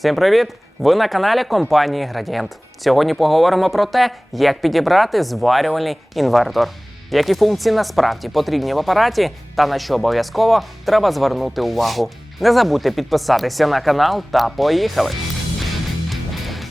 Всім привіт! Ви на каналі компанії Градієнт. Сьогодні поговоримо про те, як підібрати зварювальний інвертор, які функції насправді потрібні в апараті та на що обов'язково треба звернути увагу. Не забудьте підписатися на канал та поїхали!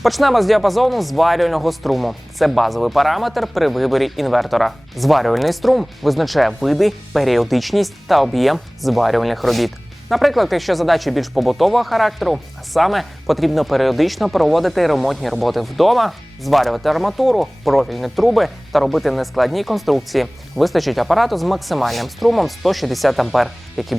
Почнемо з діапазону зварювального струму. Це базовий параметр при виборі інвертора. Зварювальний струм визначає види, періодичність та об'єм зварювальних робіт. Наприклад, якщо задачі більш побутового характеру, саме потрібно періодично проводити ремонтні роботи вдома, зварювати арматуру, профільні труби та робити нескладні конструкції, вистачить апарату з максимальним струмом 160 А, який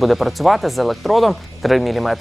буде працювати з електродом 3 мм.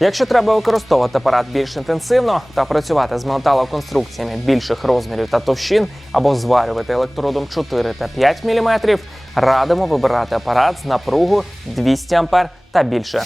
Якщо треба використовувати апарат більш інтенсивно та працювати з металоконструкціями більших розмірів та товщин або зварювати електродом 4 та 5 мм, радимо вибирати апарат з напругою 200 А та більше.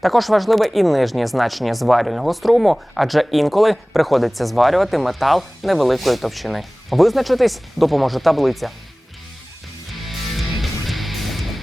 Також важливе і нижнє значення зварювального струму, адже інколи приходиться зварювати метал невеликої товщини. Визначитись допоможе таблиця.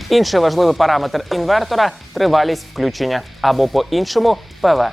Інший важливий параметр інвертора тривалість включення або по-іншому ПВ.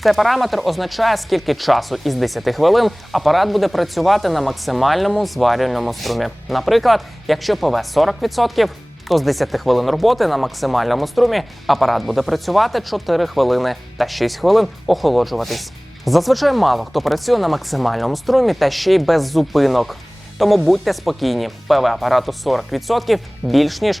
Цей параметр означає, скільки часу із 10 хвилин апарат буде працювати на максимальному зварювальному струмі. Наприклад, якщо ПВ 40%, то з 10 хвилин роботи на максимальному струмі апарат буде працювати 4 хвилини та 6 хвилин охолоджуватись. Зазвичай мало хто працює на максимальному струмі та ще й без зупинок. Тому будьте спокійні, ПВ апарату 40% більш ніж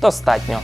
достатньо.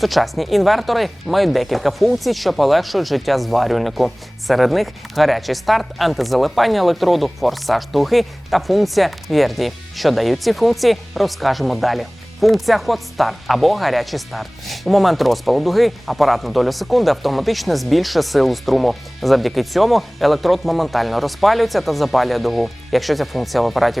Сучасні інвертори мають декілька функцій, що полегшують життя зварювальнику. Серед них гарячий старт, антизалипання електроду, форсаж дуги та функція VRD. Що дають ці функції, розкажемо далі. Функція Hot Start або гарячий старт. У момент розпалу дуги апарат на долю секунди автоматично збільшує силу струму. Завдяки цьому електрод моментально розпалюється та запалює дугу. Якщо ця функція в апараті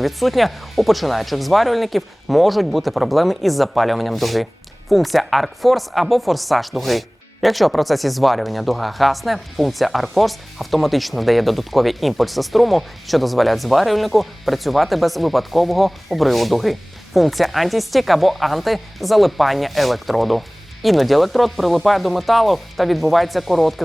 відсутня, у починаючих зварювальників можуть бути проблеми із запалюванням дуги. Функція Arc Force або форсаж дуги. Якщо в процесі зварювання дуга гасне, функція Arc Force автоматично дає додаткові імпульси струму, що дозволяють зварювальнику працювати без випадкового обриву дуги. Функція антістік або антизалипання електроду. Іноді електрод прилипає до металу та відбувається коротке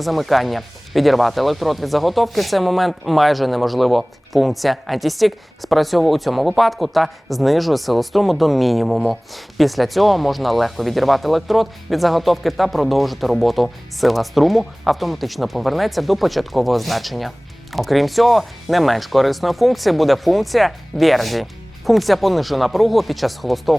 замикання. Відірвати електрод від заготовки в цей момент майже неможливо. Функція антістік спрацьовує у цьому випадку та знижує силу струму до мінімуму. Після цього можна легко відірвати електрод від заготовки та продовжити роботу. Сила струму автоматично повернеться до початкового значення. Окрім цього, не менш корисною функцією буде функція VRD. Функція понижує напругу під час холостого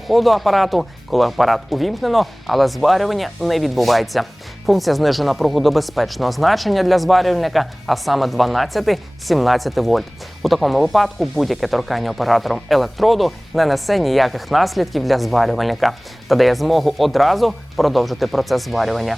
ходу апарату, коли апарат увімкнено, але зварювання не відбувається. Функція знижує напругу до безпечного значення для зварювальника, а саме 12-17 вольт. У такому випадку будь-яке торкання оператором електроду не несе ніяких наслідків для зварювальника та дає змогу одразу продовжити процес зварювання.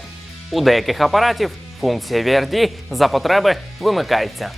У деяких апаратів функція VRD за потреби вимикається.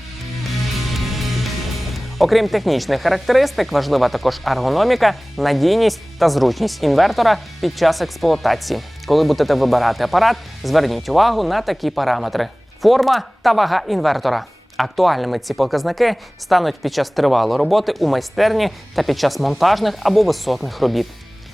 Окрім технічних характеристик, важлива також ергономіка, надійність та зручність інвертора під час експлуатації. Коли будете вибирати апарат, зверніть увагу на такі параметри: форма та вага інвертора. Актуальними ці показники стануть під час тривалої роботи у майстерні та під час монтажних або висотних робіт.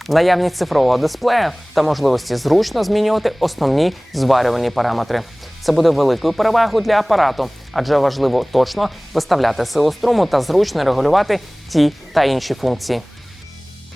Наявність цифрового дисплея та можливості зручно змінювати основні зварювальні параметри. Це буде великою перевагою для апарату, адже важливо точно виставляти силу струму та зручно регулювати ті та інші функції.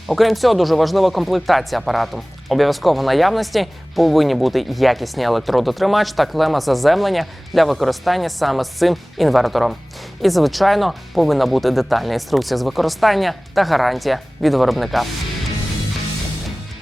Окрім цього, дуже важлива комплектація апарату. Обов'язково наявності повинні бути якісні електродотримач та клема заземлення для використання саме з цим інвертором. І, звичайно, повинна бути детальна інструкція з використання та гарантія від виробника.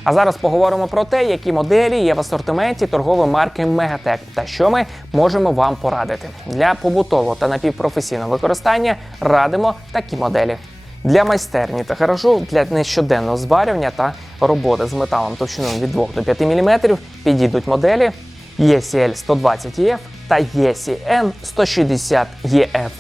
А зараз поговоримо про те, які моделі є в асортименті торгової марки Megatech та що ми можемо вам порадити. Для побутового та напівпрофесійного використання радимо такі моделі. Для майстерні та гаражу для нещоденного зварювання та роботи з металом товщиною від 2 до 5 мм підійдуть моделі ECL 120 EF та ECN 160 EF.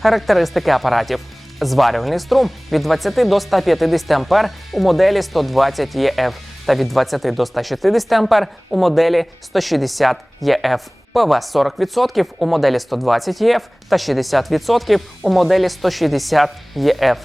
Характеристики апаратів. Зварювальний струм від 20 до 150 А у моделі 120 EF та від 20 до 160 А у моделі 160 EF. ПВ 40% у моделі 120 EF та 60% у моделі 160 EF.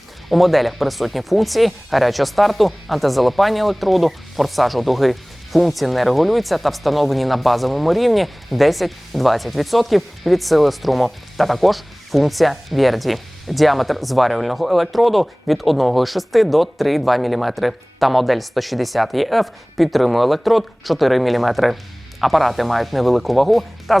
У моделях присутні функції гарячого старту, антизалипання електроду, форсажу дуги. функції не регулюються та встановлені на базовому рівні 10-20% від сили струму, та також функція VRD. Діаметр зварювального електроду від 1,6 до 3,2 мм та модель 160 EF підтримує електрод 4 мм. Апарати мають невелику вагу та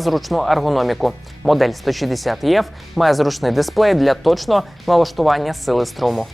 зручну ергономіку. Модель 160 EF має зручний дисплей для точного налаштування сили струму.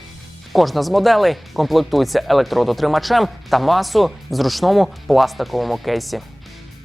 Кожна з моделей комплектується електродотримачем та масою в зручному пластиковому кейсі.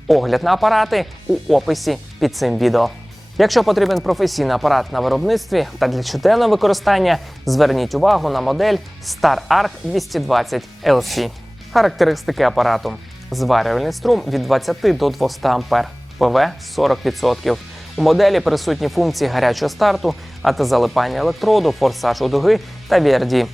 Огляд на апарати у описі під цим відео. Якщо потрібен професійний апарат на виробництві та для щоденного використання, зверніть увагу на модель Star Arc 220 LC. Характеристики апарату: зварювальний струм від 20 до 200 А, ПВ 40%. У моделі присутні функції гарячого старту, антизалипання електроду, форсажу дуги та VRD.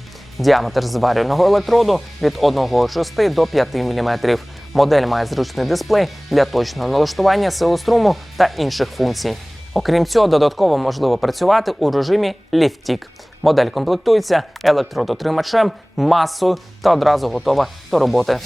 Діаметр зварювального електроду від 1,6 до 5 мм. Модель має зручний дисплей для точного налаштування сили струму та інших функцій. Окрім цього, додатково можливо працювати у режимі ліфтік. Модель комплектується електродотримачем, масою та одразу готова до роботи.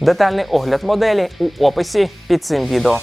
Детальний огляд моделі у описі під цим відео.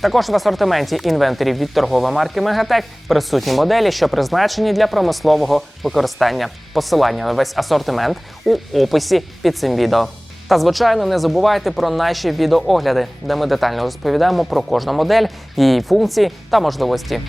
Також в асортименті інвенторів від торгової марки Megatech присутні моделі, що призначені для промислового використання. Посилання на весь асортимент у описі під цим відео. Та звичайно, не забувайте про наші відеоогляди, де ми детально розповідаємо про кожну модель, її функції та можливості.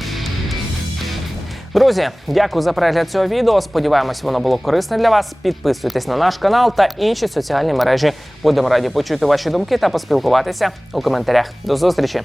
Друзі, дякую за перегляд цього відео. Сподіваємось, воно було корисне для вас. Підписуйтесь на наш канал та інші соціальні мережі. Будемо раді почути ваші думки та поспілкуватися у коментарях. До зустрічі!